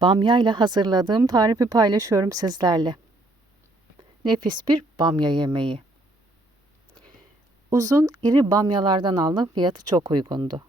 Bamya ile hazırladığım tarifi paylaşıyorum sizlerle. Nefis bir bamya yemeği. Uzun iri bamyalardan aldım. Fiyatı çok uygundu.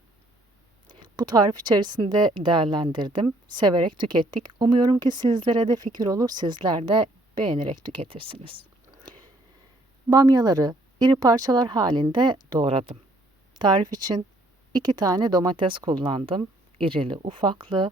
Bu tarif içerisinde değerlendirdim. Severek tükettik. Umuyorum ki sizlere de fikir olur. Sizler de beğenerek tüketirsiniz. Bamyaları iri parçalar halinde doğradım. Tarif için iki tane domates kullandım. İrili ufaklı.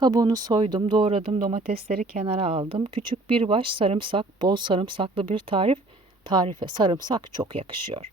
Kabuğunu soydum, doğradım, domatesleri kenara aldım. Küçük bir baş sarımsak, bol sarımsaklı bir tarif. Tarife sarımsak çok yakışıyor.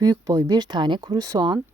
Büyük boy bir tane kuru soğan,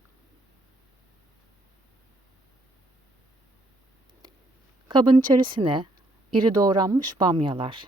Kabın içerisine iri doğranmış bamyalar,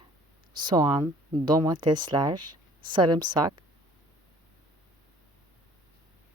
soğan, domatesler, sarımsak,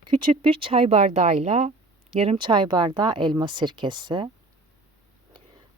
küçük bir çay bardağıyla yarım çay bardağı elma sirkesi,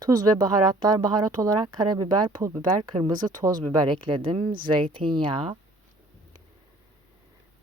tuz ve baharatlar baharat olarak karabiber, pul biber, kırmızı toz biber ekledim, zeytinyağı,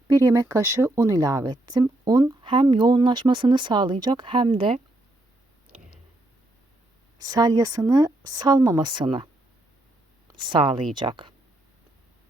bir yemek kaşığı un ilave ettim. Un hem yoğunlaşmasını sağlayacak hem de salyasını salmamasını sağlayacak.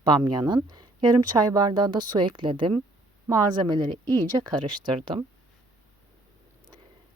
Bamyanın yarım çay bardağı da su ekledim. Malzemeleri iyice karıştırdım.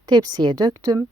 Tepsiye döktüm.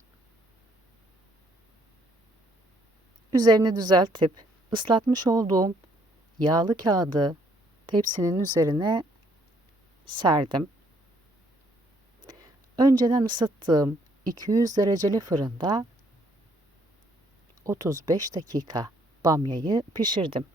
Üzerini düzeltip ıslatmış olduğum yağlı kağıdı tepsinin üzerine serdim. Önceden ısıttığım 200 dereceli fırında 35 dakika bamyayı pişirdim.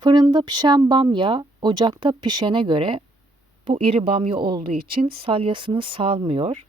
Fırında pişen bamya ocakta pişene göre bu iri bamya olduğu için salyasını salmıyor.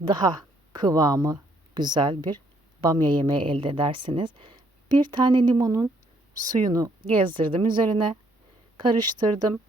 Daha kıvamı güzel bir bamya yemeği elde edersiniz. Bir tane limonun suyunu gezdirdim üzerine. Karıştırdım.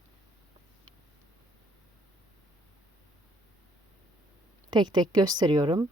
Tek tek gösteriyorum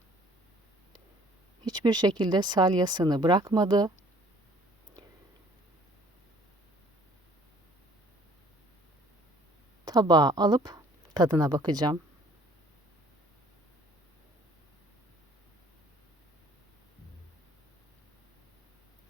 hiçbir şekilde salyasını bırakmadı. Tabağa alıp tadına bakacağım.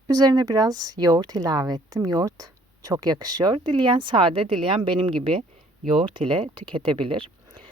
Üzerine biraz yoğurt ilave ettim. Yoğurt çok yakışıyor. Dileyen sade, dileyen benim gibi yoğurt ile tüketebilir.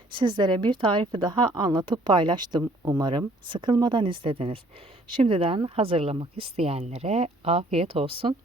Sizlere bir tarifi daha anlatıp paylaştım umarım. Sıkılmadan izlediniz. Şimdiden hazırlamak isteyenlere afiyet olsun.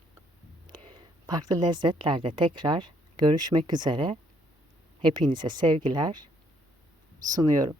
Farklı lezzetlerde tekrar görüşmek üzere. Hepinize sevgiler sunuyorum.